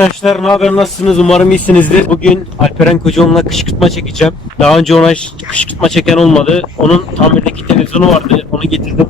Arkadaşlar ne haber nasılsınız umarım iyisinizdir. Bugün Alperen Kocaoğlu'na kışkırtma çekeceğim. Daha önce ona hiç kışkırtma çeken olmadı. Onun tamirdeki televizyonu vardı. Onu getirdim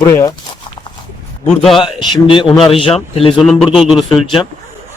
buraya. Burada şimdi onu arayacağım. Televizyonun burada olduğunu söyleyeceğim.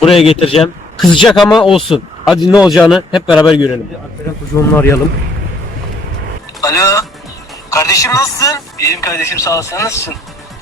Buraya getireceğim. Kızacak ama olsun. Hadi ne olacağını hep beraber görelim. Alperen Kocaoğlu'nu arayalım. Alo. Kardeşim nasılsın? İyiyim kardeşim sağ ol. Sen nasılsın?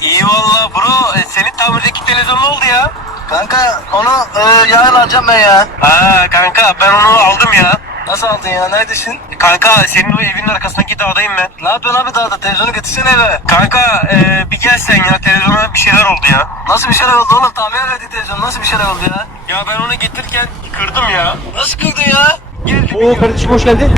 İyi valla bro. E, senin tamirdeki televizyon ne oldu ya? Kanka onu e, yarın alacağım ben ya. Ha kanka ben onu aldım ya. Nasıl aldın ya? Neredesin? Kanka senin o evinin arkasındaki dağdayım ben. Ne yapıyorsun abi dağda? Televizyonu getirsene eve. Kanka e, bir gel sen ya televizyona bir şeyler oldu ya. Nasıl bir şeyler oldu oğlum? Tamir verdik televizyonu. Nasıl bir şeyler oldu ya? Ya ben onu getirirken kırdım ya. Nasıl kırdın ya? Gel Oo kardeşim hoş geldin.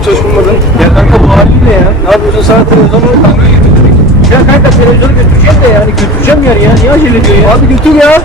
Hiç hoş bulmadın. Ya kanka bu halin ne ya? Ne yapıyorsun sana televizyonu tamire getirdik. Ya kanka televizyonu götüreceğim de yani götüreceğim yani ya. Niye acele ediyor ya? Abi götür ya.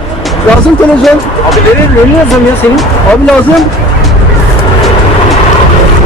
Lazım televizyon. Abi nereye öyle yazam ya senin? Abi lazım.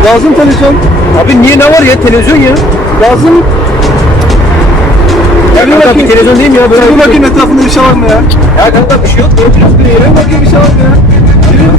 Lazım televizyon. Abi niye ne var ya televizyon ya? Lazım. Ya bir bakayım. televizyon değil mi ya? Böyle bir- bakayım etrafında bir şey var mı ya? Ya kanka bir şey yok. Böyle bir Çevir bakayım bir şey var mı ya? Televizyon.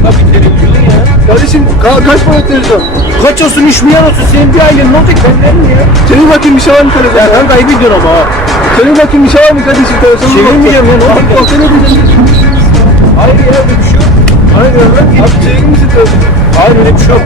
Kardeşim ka- kaç para televizyon? Kaç olsun 3 milyon olsun senin bir ailen ne olacak benden mi ya? Çevir bakayım bir şey var mı televizyon? Ya kanka ayıp ediyorsun ama ha. Çevir bakayım bir şey var mı kardeşim televizyon? Çevirmeyeceğim ya, ne olacak? Bak diyeceğim? Hayır ya bir şey yok. Hayır ya ben Abi çevirir misin televizyonu? Hayır öyle bir şey yok.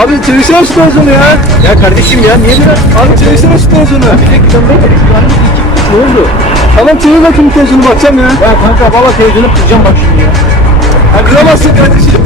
Abi çevirsene şu televizyonu ya. Ya kardeşim ya niye böyle? Abi çevirsene şu televizyonu. Bir. Hani iki kuş ne oldu? Tamam çevir bakayım televizyonu bakacağım ya. Ya kanka valla televizyonu kıracağım bak şimdi ya. Ya kıramazsın kardeşim.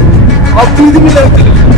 6-7 milyar televizyon.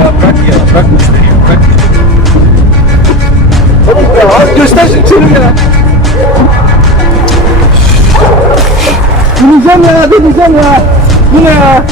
Ya bırak ya bırak müşteriyi bırak müşteriyi. Oğlum ya abi göster şu çevir ya. Deneyeceğim ya, deneyeceğim ya. Bu ne ya?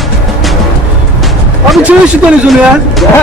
Abi çevir şu televizyonu ya. Ya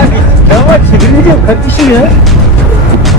ya bak çevirmeyeceğim kardeşim ya.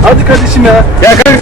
Hadi kardeşim ya. Ya kanka.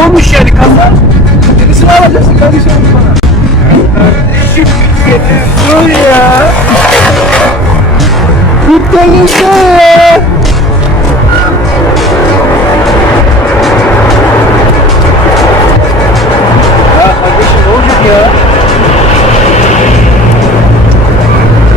Ne olmuş yani kaza? Yenisini alacaksın kardeşim bana. Kardeşim Dur ya. Televizyon ya.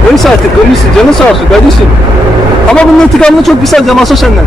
Neyse artık ölmüşsün canın sağ olsun kardeşim. Ama bunun intikamını çok pis alacağım Aso senden.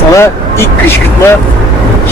Sana ilk kışkırtma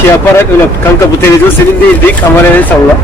şey yaparak öyle kanka bu televizyon senin değildi kameraya el salla.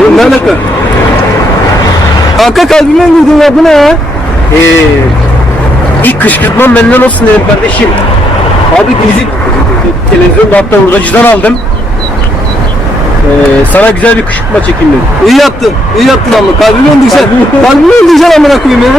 Oğlum ne alaka? Kanka kalbime indirdin ya bu ne ya? Ee, ilk kışkırtmam benden olsun dedim kardeşim. Abi dizi televizyon hatta hurdacıdan aldım. Ee, sana güzel bir kışkırtma çekeyim dedim. İyi yaptın. iyi yaptın ama kalbime indireceksin. Kalbime- kalbime indireceksin amına koyayım ya.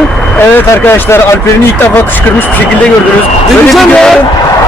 Evet arkadaşlar Alper'ini ilk defa kışkırmış bir şekilde gördünüz. Böyle diyeceğim ya?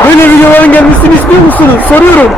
Böyle videoların gelmesini istiyor musunuz? Soruyorum.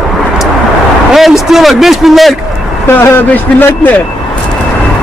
Ha istiyor bak 5000 like. 5000 like ne?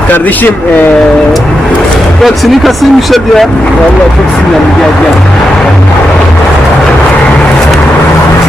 Kardeşim ee, Bak kasayı yükseldi ya. Vallahi çok sinirlendim gel gel.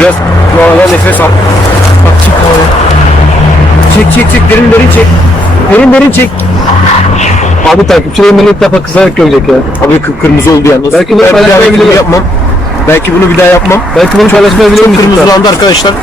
Biraz bu arada nefes al. Bak çık havaya. Çek çek çek derin derin çek. Derin derin çek. Abi takipçilerim beni ilk defa kızarak görecek ya. Abi kıpkırmızı oldu yalnız. Belki bunu Ben yapmam. Belki bunu bir daha yapmam. Belki bunu paylaşmayabilirim. Çok kırmızılandı arkadaşlar.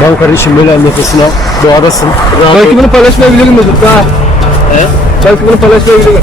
Tamam kardeşim böyle nefesini al. Doğadasın. Rahat Belki bunu paylaşmayabilirim YouTube'da. ha. He? Belki bunu paylaşmayabilirim.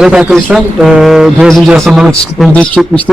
Evet arkadaşlar, eee biraz önce Hasan bana kışkırtma videosu çekmişti.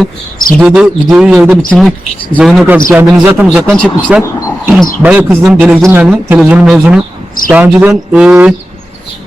Videoda, videoyu yarıda bitirmek zorunda kaldık. Yani beni zaten uzaktan çekmişler. Baya kızdım, delirdim yani televizyonun mevzunu. Daha önceden eee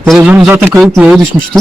Televizyonum zaten kayıp yere düşmüştü.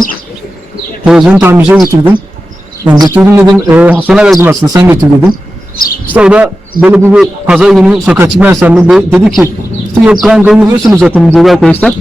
Televizyonu tamirciye getirdim. Yani götürdüm dedim, e, Hasan'a verdim aslında, sen götür dedim. İşte o böyle bir, bir pazar günü sokağa çıkma yaslandı. dedi ki, işte yok kanka görüyorsunuz zaten videoda arkadaşlar.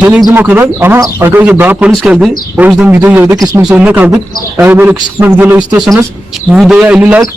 Delirdim o kadar ama arkadaşlar daha polis geldi. O yüzden videoyu yarıda kesmek zorunda kaldık. Eğer böyle kışkırtma videoları istiyorsanız videoya 50 like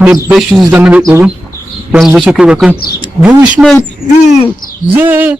ve 500 izlenme bekliyorum. Kendinize çok iyi bakın. Görüşmek üzere.